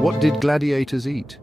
What did gladiators eat?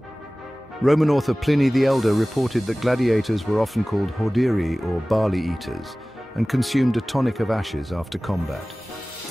Roman author Pliny the Elder reported that gladiators were often called hordearii or barley eaters and consumed a tonic of ashes after combat.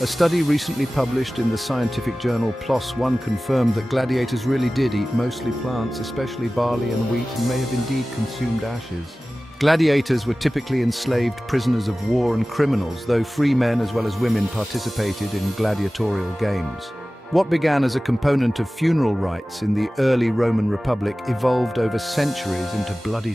A study recently published in the scientific journal PLOS ONE confirmed that gladiators really did eat mostly plants, especially barley and wheat, and may have indeed consumed ashes. Gladiators were typically enslaved prisoners of war and criminals, though free men as well as women participated in gladiatorial games. What began as a component of funeral rites in the early Roman Republic evolved over centuries into bloody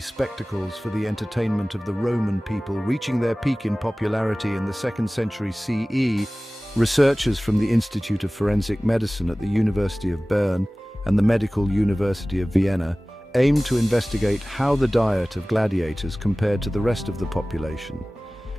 spectacles for the entertainment of the Roman people, reaching their peak in popularity in the 2nd century CE. Researchers from the Institute of Forensic Medicine at the University of Bern and the Medical University of Vienna aimed to investigate how the diet of gladiators compared to the rest of the population.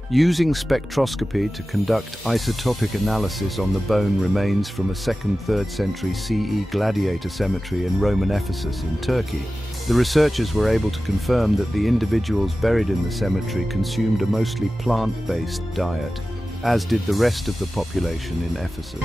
Using spectroscopy to conduct isotopic analysis on the bone remains from a 2nd 3rd century CE gladiator cemetery in Roman Ephesus in Turkey, the researchers were able to confirm that the individuals buried in the cemetery consumed a mostly plant-based diet, as did the rest of the population in Ephesus.